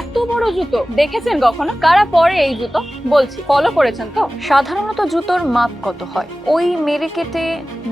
এত বড় জুতো? দেখেছেন কখনো? কারা পরে এই জুতো? বলছি ফলো করেছেন তো? সাধারণত জুতোর মাপ কত হয়? ওই মেরে কেটে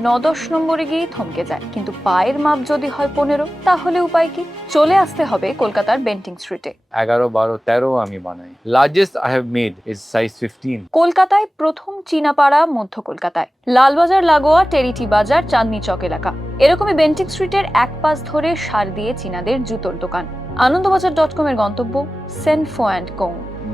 ন দশ নম্বরে গিয়ে থমকে যায়। কিন্তু পায়ের মাপ যদি হয় পনেরো তাহলে উপায় কি? চলে আসতে হবে কলকাতার বেন্টিং স্ট্রিটে। এগারো বারো তেরো আমি বানাই। Largest I have made is size fifteen কলকাতায় প্রথম চীনাপাড়া মধ্য কলকাতায়। লালবাজার লাগোয়া টেরিটি বাজার চাঁদনি চক এলাকা। এরকমই বেন্টিং স্ট্রিটের এক পাশ ধরে সার দিয়ে চীনাদের জুতোর দোকান। আনন্দবাজার ডট কম এর গন্তব্য সেনফো অ্যান্ড কোং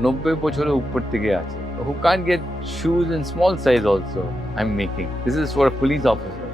নব্বই বছরের উপর থেকে আছে who can't get shoes in small size also i'm making this is for a police officer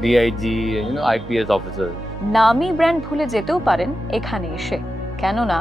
dig you know ips officer. নামি ব্র্যান্ড ভুলে যেতেও পারেন এখানে এসে কেননা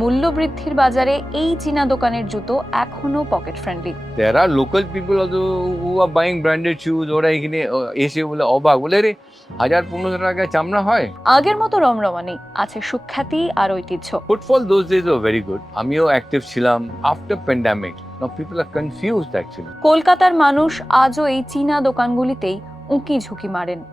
মূল্যবৃদ্ধির বাজারে এই চীনা দোকানের জুতো এখনও pocket friendly there are local people also who are buying branded shoes ওরা এখানে এসে বলে অবাক। বলে রে হাজার পনেরোশো টাকায় চামড়া হয়? আগের মতো রমরমা নেই আছে সুখ্যাতি আর ঐতিহ্য। ফুটফল দোজ ডেজ ও ভেরি গুড আমিও অ্যাক্টিভ ছিলাম after pandemic now people are confused actually কলকাতার মানুষ আজও এই চীনা দোকানগুলিতেই উঁকি ঝুঁকি মারেন।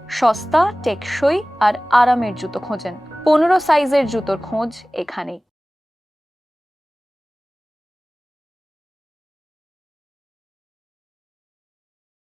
সস্তা টেকসই আর আরামের জুতো খোঁজেন। পনেরো সাইজের জুতোর খোঁজ এখানেই।